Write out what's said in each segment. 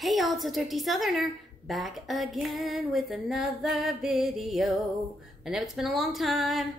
Hey y'all, it's a Thrifty Southerner back again with another video. I know it's been a long time.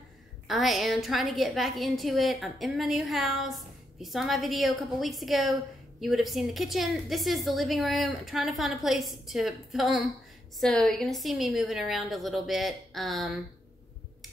I am trying to get back into it. I'm in my new house. If you saw my video a couple weeks ago, you would have seen the kitchen. This is the living room. I'm trying to find a place to film. So you're going to see me moving around a little bit. Um,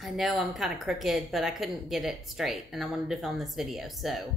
I know I'm kind of crooked, but I couldn't get it straight and I wanted to film this video. So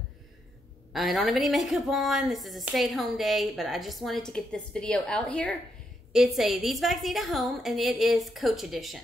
I don't have any makeup on. This is a stay-at-home day, but I just wanted to get this video out here. It's a These Bags Need a Home, and it is Coach Edition.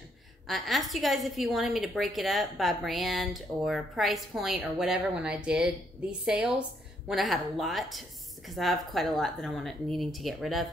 I asked you guys if you wanted me to break it up by brand or price point or whatever when I did these sales, when I had a lot, because I have quite a lot that I want needing to get rid of.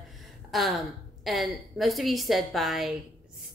Um, and most of you said by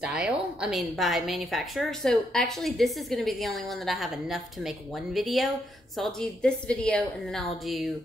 style, I mean by manufacturer. So actually this is going to be the only one that I have enough to make one video. So I'll do this video and then I'll do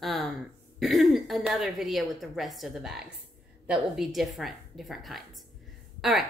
um, another video with the rest of the bags that will be different, different kinds. All right.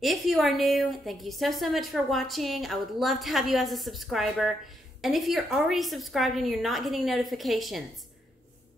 If you are new, thank you so, so much for watching. I would love to have you as a subscriber. And if you're already subscribed and you're not getting notifications,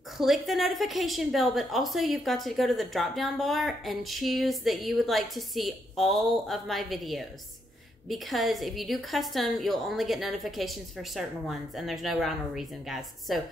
click the notification bell, but also you've got to go to the drop down bar and choose that you would like to see all of my videos. Because if you do custom, you'll only get notifications for certain ones, and there's no rhyme or reason, guys. So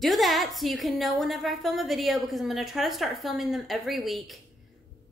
do that so you can know whenever I film a video because I'm going to try to start filming them every week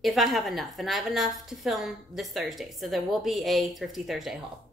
if I have enough. And I have enough to film this Thursday. So there will be a Thrifty Thursday haul.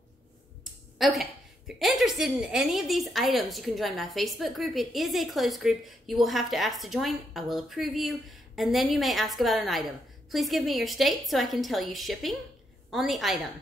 Okay you're interested in any of these items, you can join my Facebook group. It is a closed group. You will have to ask to join. I will approve you. And then you may ask about an item. Please give me your state so I can tell you shipping on the item.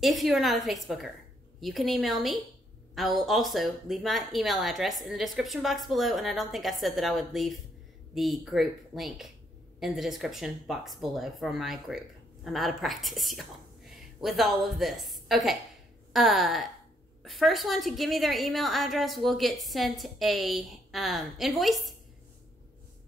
If you are not a Facebooker, you can email me. I will also leave my email address in the description box below. And I don't think I said that I would leave the group link in the description box below for my group. I'm out of practice, y'all, with all of this. Okay. Uh, first one to give me their email address will get sent a um, invoice.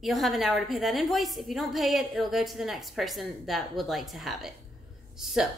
You'll have an hour to pay that invoice. If you don't pay it, it'll go to the next person that would like to have it. So,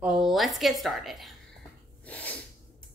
let's get started.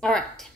All right.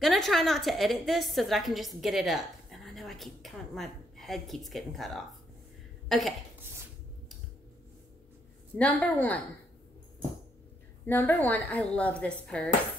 Gonna try not to edit this so that I can just get it up. And I know I keep, my head keeps getting cut off. Okay. Number one. Number one, I love this purse.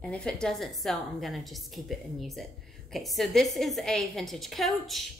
And if it doesn't sell, I'm going to just keep it and use it. Okay, so this is a vintage coach.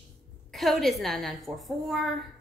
Code is 9944.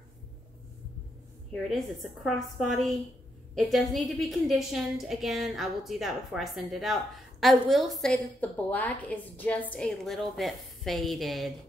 Here it is. It's a crossbody. It does need to be conditioned. Again, I will do that before I send it out. I will say that the black is just a little bit faded.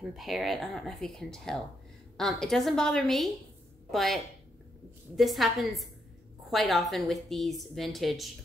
Compare it. I don't know if you can tell. Um, it doesn't bother me, but this happens quite often with these vintage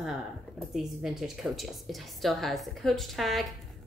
uh, with these vintage coaches. It still has the coach tag.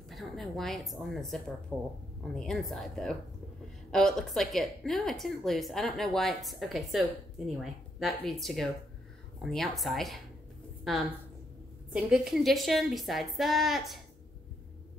I don't know why it's on the zipper pull on the inside though. Oh, it looks like it. No, it didn't lose. I don't know why it's okay. So anyway, that needs to go on the outside. Um, it's in good condition. Besides that,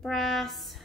brass,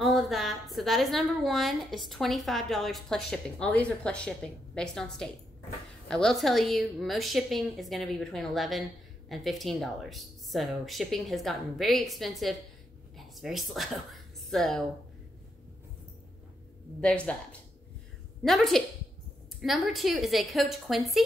all of that. So that is number one. Is twenty five dollars plus shipping. All these are plus shipping based on state. I will tell you, most shipping is going to be between 11 and $15. So shipping has gotten very expensive and it's very slow. So there's that. Number two. Number two is a Coach Quincy.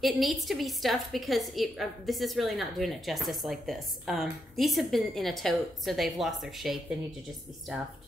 It needs to be stuffed because it, uh, this is really not doing it justice like this. Um, these have been in a tote, so they've lost their shape. They need to just be stuffed.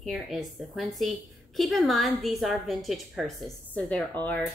Here is the Quincy. Keep in mind, these are vintage purses. So there are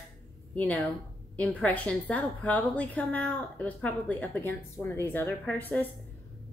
you know, impressions. That'll probably come out. It was probably up against one of these other purses.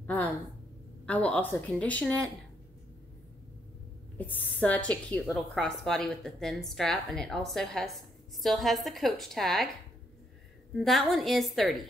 Um, I will also condition it. It's such a cute little crossbody with the thin strap, and it also has still has the coach tag. That one is 30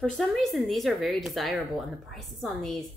For some reason, these are very desirable, and the prices on these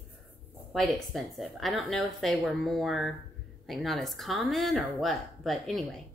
quite expensive. I don't know if they were more, like, not as common or what, but anyway,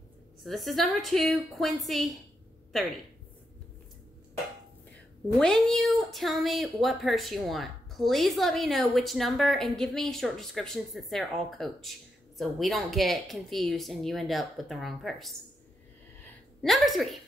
so this is number two, Quincy 30. When you tell me what purse you want, please let me know which number and give me a short description since they're all Coach. So we don't get confused and you end up with the wrong purse. Number three.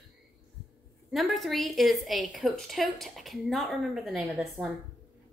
Number three is a Coach tote. I cannot remember the name of this one.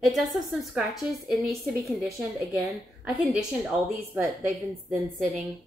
It does have some scratches. It needs to be conditioned again. I conditioned all these, but they've been sitting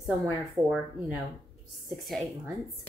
somewhere for, you know, six to eight months.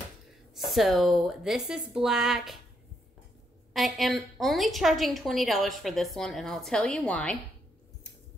So this is black. I am only charging $20 for this one, and I'll tell you why.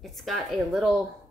It's got a little,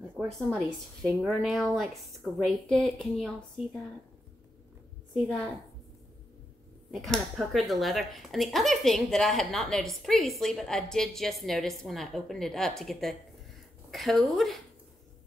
like where somebody's fingernail like scraped it. Can you all see that? See that? It kind of puckered the leather. And the other thing that I had not noticed previously, but I did just notice when I opened it up to get the code,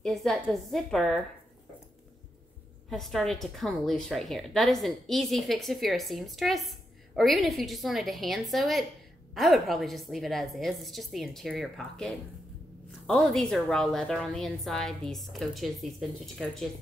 is that the zipper has started to come loose right here. That is an easy fix if you're a seamstress, or even if you just wanted to hand sew it. I would probably just leave it as is. It's just the interior pocket. All of these are raw leather on the inside, these coaches, these vintage coaches.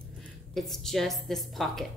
It's just this pocket.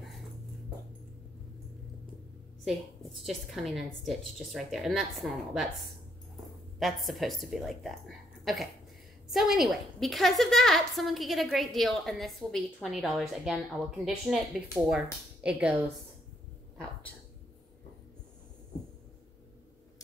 See, it's just coming in stitched just right there. And that's normal. That's that's supposed to be like that. Okay. So anyway, because of that, someone could get a great deal, and this will be $20. Again, I will condition it before it goes out.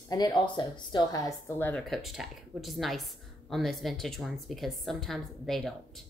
And it also still has the leather coach tag, which is nice on those vintage ones because sometimes they don't.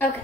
Okay.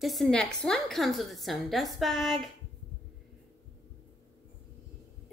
This next one comes with its own dust bag.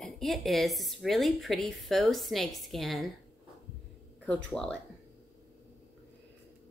And it is this really pretty faux snakeskin coach wallet.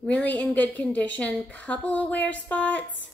Really in good condition. Couple of wear spots,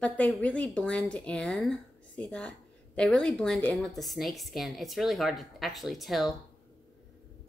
but they really blend in. See that? They really blend in with the snakeskin. It's really hard to actually tell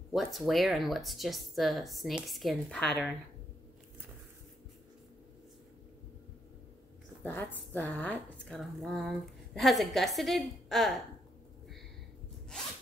what's wear and what's just the snakeskin pattern. So that's that. It's got a long, it has a gusseted uh,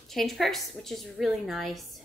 change purse, which is really nice.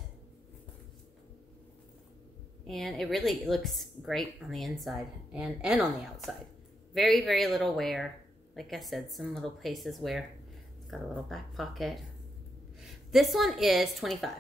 And it really looks great on the inside and, and on the outside. Very, very little wear. Like I said, some little places where it's got a little back pocket. This one is 25.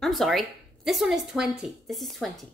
I'm sorry. This one is 20. This is 20.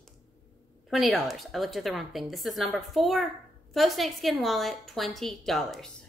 $20. I looked at the wrong thing. This is number four, faux snakeskin wallet, $20.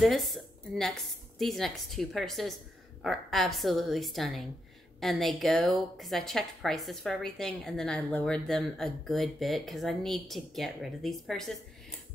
This next, these next two purses are absolutely stunning. And they go, because I checked prices for everything, and then I lowered them a good bit because I need to get rid of these purses.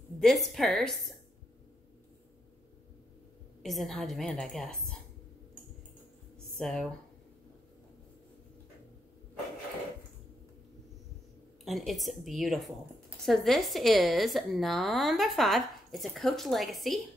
This purse is in high demand, I guess. So, and it's beautiful. So this is number five. It's a Coach Legacy.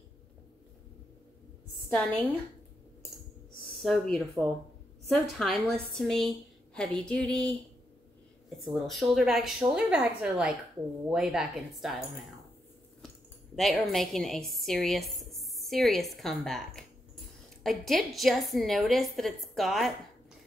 Stunning. So beautiful. So timeless to me. Heavy duty. It's a little shoulder bag. Shoulder bags are like way back in style now. They are making a serious serious comeback. I did just notice that it's got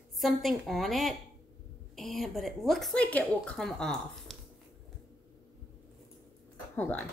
something on it, and but it looks like it will come off. Hold on.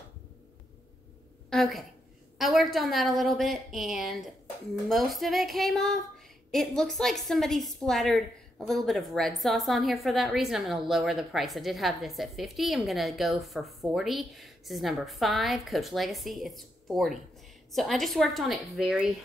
Okay. I worked on that a little bit, and most of it came off. It looks like somebody splattered a little bit of red sauce on here for that reason. I'm going to lower the price. I did have this at 50. I'm going to go for 40. This is number five, Coach Legacy. It's 40. So I just worked on it very,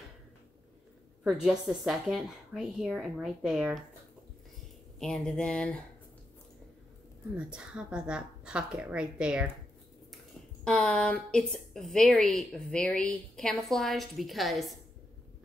for just a second, right here and right there. And then on the top of that pocket right there. Um, it's very, very camouflaged because,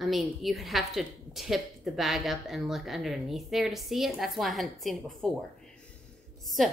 I mean, you have to tip the bag up and look underneath there to see it. That's why I hadn't seen it before. So,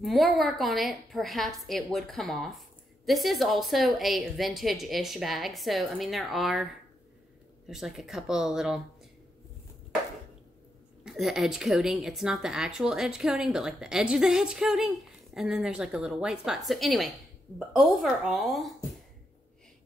more work on it. Perhaps it would come off. This is also a vintage-ish bag. So, I mean, there are, there's like a couple little, the edge coating. It's not the actual edge coating, but like the edge of the edge coating. And then there's like a little white spot. So anyway, but overall,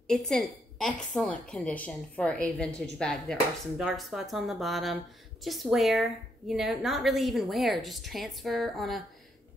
it's in excellent condition for a vintage bag. There are some dark spots on the bottom. Just wear, you know, not really even wear, just transfer on a,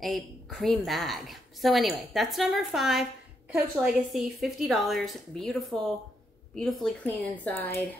a cream bag. So anyway, that's number five. Coach Legacy, $50. Beautiful, beautifully clean inside.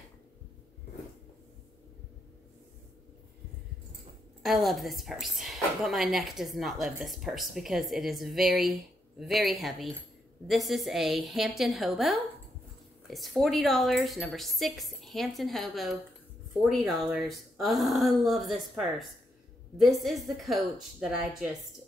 I love this purse, but my neck does not love this purse because it is very very heavy. This is a Hampton Hobo. It's $40. Number six, Hampton Hobo, $40. Oh, I love this purse. This is the coach that I just,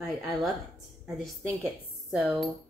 I, I love it. I just think it's so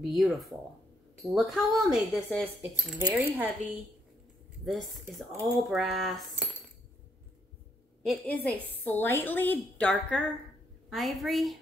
beautiful. Look how well made this is. It's very heavy. This is all brass. It is a slightly darker ivory.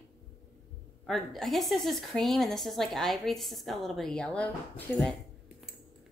Or I guess this is cream and this is like ivory. This has got a little bit of yellow to it.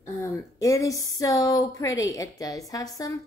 Um, it is so pretty. It does have some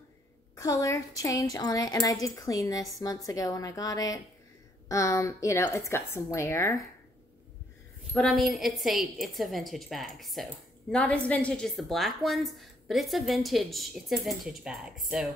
color change on it. And I did clean this months ago when I got it. Um, you know, it's got some wear. But I mean, it's a it's a vintage bag. So not as vintage as the black ones, but it's a vintage, it's a vintage bag. So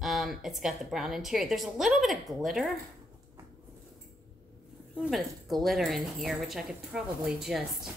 um, it's got the brown interior. There's a little bit of glitter. A little bit of glitter in here, which I could probably just,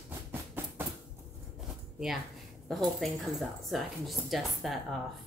yeah, the whole thing comes out. So I can just dust that off.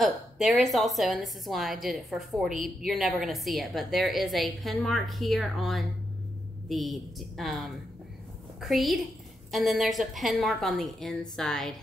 Oh, there is also, and this is why I did it for 40. You're never going to see it, but there is a pen mark here on the um, Creed. And then there's a pen mark on the inside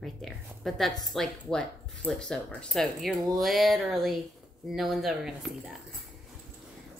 right there. But that's like what flips over. So you're literally, no one's ever going to see that.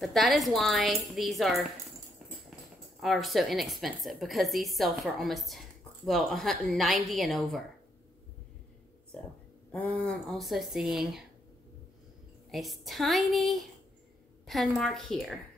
But that is why these are are so inexpensive because these sell for almost, well, 90 and over. So, um, also seeing a tiny pen mark here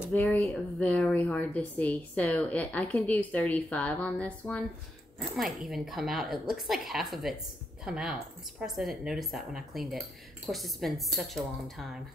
very, very hard to see. So it, I can do 35 on this one. That might even come out. It looks like half of it's come out. I'm surprised I didn't notice that when I cleaned it. Of course, it's been such a long time.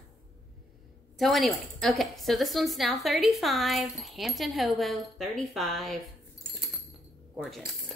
So anyway, okay, so this one's now 35. Hampton Hobo, 35. Gorgeous.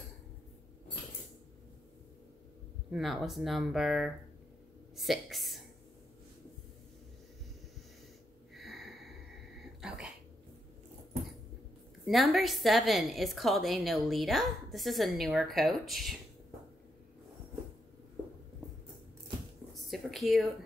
And that was number six. Okay. Number seven is called a Nolita. This is a newer coach. Super cute.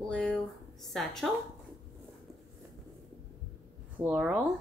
Blue satchel. Floral.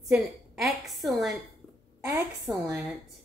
It's an excellent, excellent,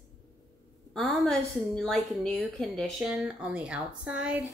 almost like new condition on the outside.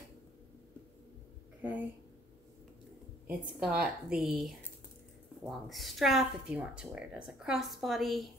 Okay. It's got the long strap if you want to wear it as a crossbody.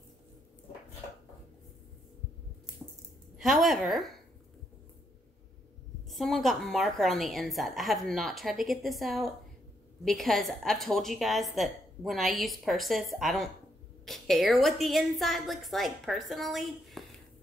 However, someone got marker on the inside. I have not tried to get this out because I've told you guys that when I use purses, I don't care what the inside looks like personally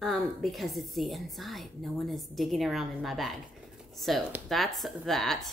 um, because it's the inside. No one is digging around in my bag. So that's that.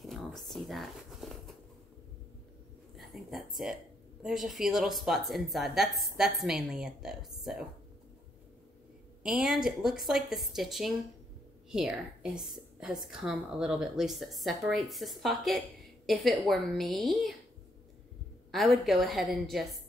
Can y'all see that? I think that's it. There's a few little spots inside. That's that's mainly it though. So, and it looks like the stitching here is has come a little bit loose. That separates this pocket. If it were me, I would go ahead and just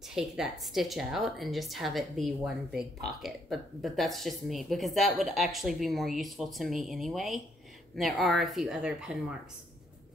take that stitch out and just have it be one big pocket. But but that's just me because that would actually be more useful to me anyway. And there are a few other pen marks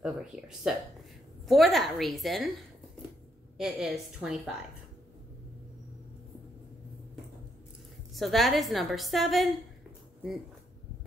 over here. So for that reason, it is 25. So that is number seven.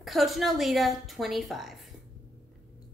Coach Nolita, 25.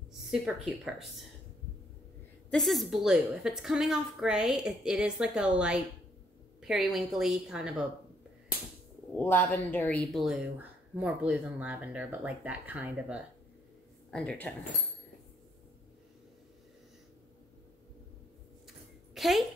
Super cute purse. This is blue. If it's coming off gray, it, it is like a light periwinkly kind of a lavendery blue. More blue than lavender, but like that kind of a undertone. Okay,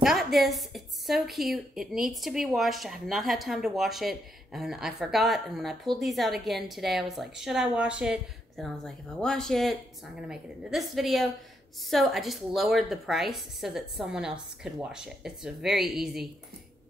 got this. It's so cute. It needs to be washed. I have not had time to wash it, and I forgot. And when I pulled these out again today, I was like, should I wash it? But then I was like, if I wash it, it's not going to make it into this video. So I just lowered the price so that someone else could wash it. It's a very easy,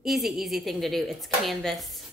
easy, easy thing to do. It's canvas.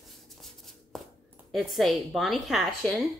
It's a Bonnie Cashin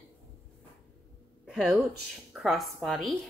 Coach crossbody.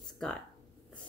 It's got,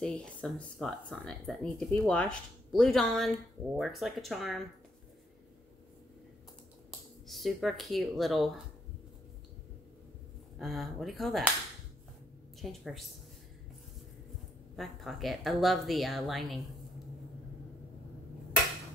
see, some spots on it that need to be washed. Blue Dawn works like a charm. Super cute little, uh, what do you call that? Change purse. Back pocket. I love the uh, lining.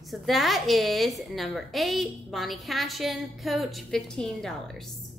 So that is number eight, Bonnie Cashin, Coach, $15.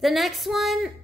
The next one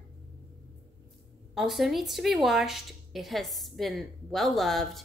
also needs to be washed. It has been well loved.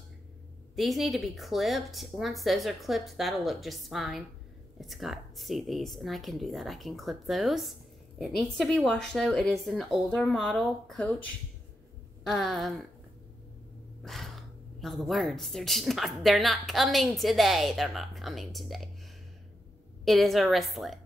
These need to be clipped. Once those are clipped, that'll look just fine. It's got, see these, and I can do that. I can clip those. It needs to be washed though. It is an older model coach. Um, all the words, they're just not, they're not coming today. They're not coming today. It is a wristlet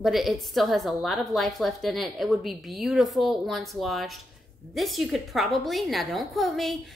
but it, it, still has a lot of life left in it. It would be beautiful once washed. This you could probably, now don't quote me,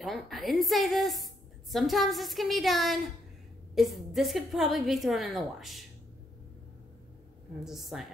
don't, I didn't say this. Sometimes this can be done. Is this could probably be thrown in the wash. I'm just saying.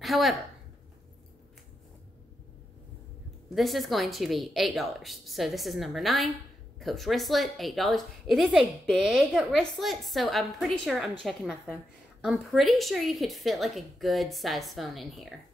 However, this is going to be $8. So this is number nine. Coach wristlet, $8. It is a big wristlet, so I'm pretty sure, I'm checking my phone. I'm pretty sure you could fit like a good size phone in here.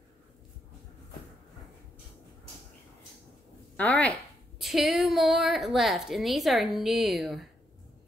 All right, two more left, and these are new,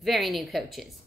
very new coaches.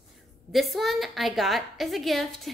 This one I got as a gift,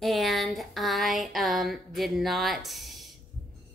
and I um, did not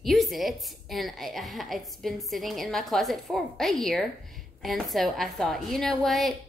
use it and I, it's been sitting in my closet for a year and so i thought you know what?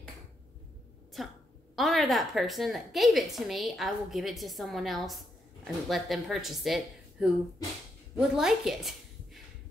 To honor that person that gave it to me i will give it to someone else and let them purchase it who would like it.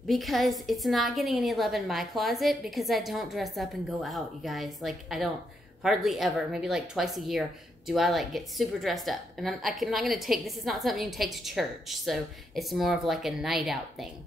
Because it's not getting any love in my closet because i don't dress up and go out you guys. Like i don't hardly ever maybe like twice a year do I like get super dressed up? And I'm, I'm not going to take, this is not something you take to church. So it's more of like a night out thing.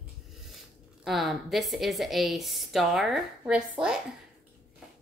Um, this is a star wristlet.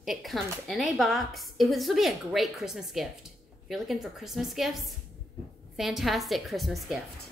It comes in a box. It this will be a great Christmas gift. If you're looking for Christmas gifts, fantastic Christmas gift.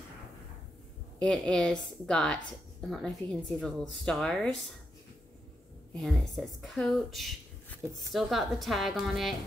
It is got, I don't know if you can see the little stars. And it says Coach. It's still got the tag on it.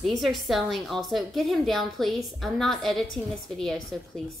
These are selling also. Get him down, please. I'm not editing this video, so please.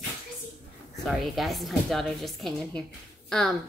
Sorry, you guys. My daughter just came in here. Um,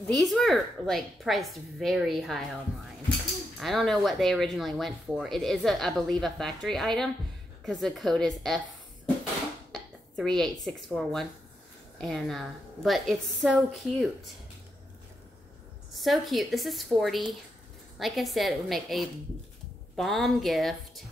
these were like priced very high online. I don't know what they originally went for. It is, a, I believe, a factory item because the code is F38641. And, uh, but it's so cute. So cute. This is 40. Like I said, it would make a bomb gift.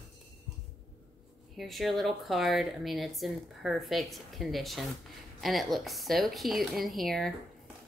Here's your little card. I mean, it's in perfect condition. And it looks so cute in here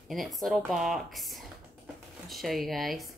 in its little box. I'll show you guys.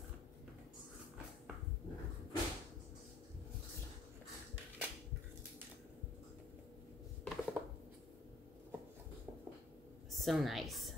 So nice.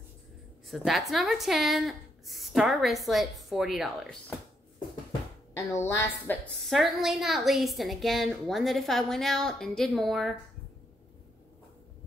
So that's number 10. Star wristlet, $40. And the last but certainly not least, and again, one that if I went out and did more,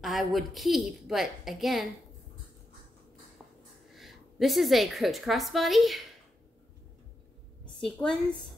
I would keep, but again, this is a Coach Crossbody. Sequins.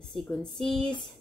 Sequin C's.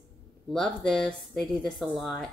Love this. They do this a lot.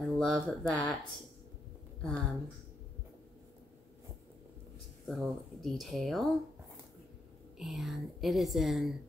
I love that um, little detail. And it is in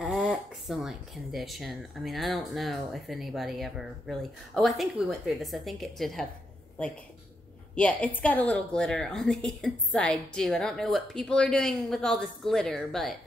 excellent condition. I mean, I don't know if anybody ever really. Oh, I think we went through this. I think it did have, like, yeah, it's got a little glitter on the inside too. I don't know what people are doing with all this glitter, but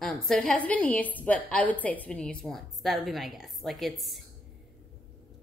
um, so it has been used, but I would say it's been used once. That'll be my guess. Like it's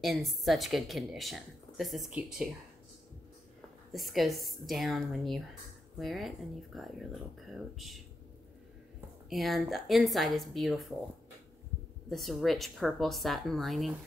in such good condition. This is cute too. This goes down when you wear it, and you've got your little coach and the inside is beautiful. This rich purple satin lining.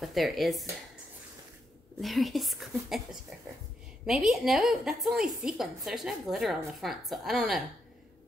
But there is, there is glitter. Maybe, no, that's only sequins. There's no glitter on the front, so I don't know.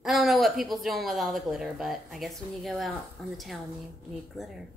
I don't know what people's doing with all the glitter, but I guess when you go out on the town, you need glitter.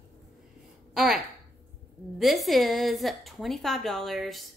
All right. This is $25.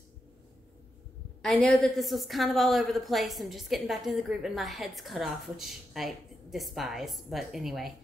I know that this was kind of all over the place. I'm just getting back to the group and my head's cut off, which I despise. But anyway,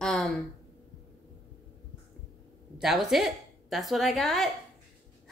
um, that was it. That's what I got.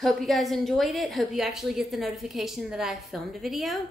Hope you guys enjoyed it. Hope you actually get the notification that I filmed a video.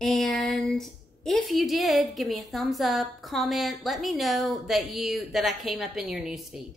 And if you did, give me a thumbs up, comment, let me know that you that I came up in your newsfeed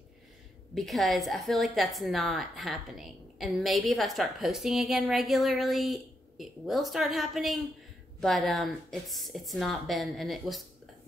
because I feel like that's not happening. And maybe if I start posting again regularly, it will start happening, but um it's it's not been and it was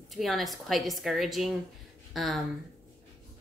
to be honest quite discouraging um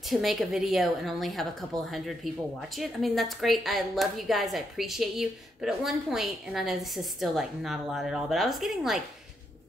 to make a video and only have a couple hundred people watch it. I mean, that's great. I love you guys. I appreciate you. But at one point, and I know this is still like not a lot at all, but I was getting like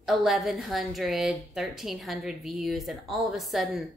1100, 1300 views, and all of a sudden,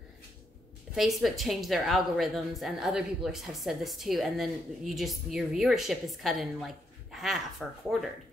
Facebook changed their algorithms, and other people have said this too. And then you just, your viewership is cut in like half or quartered.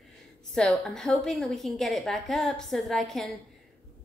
So I'm hoping that we can get it back up so that I can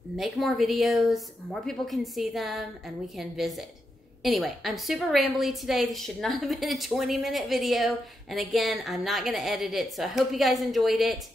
make more videos, more people can see them, and we can visit. Anyway, I'm super rambly today. This should not have been a 20 minute video. And again, I'm not going to edit it. So I hope you guys enjoyed it.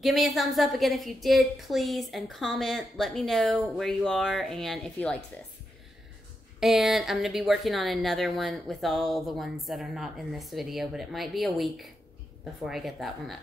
Give me a thumbs up again if you did, please, and comment. Let me know where you are and if you liked this. And I'm going to be working on another one with all the ones that are not in this video, but it might be a week before I get that one up.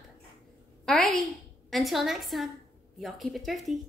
Alrighty, until next time, y'all keep it thrifty.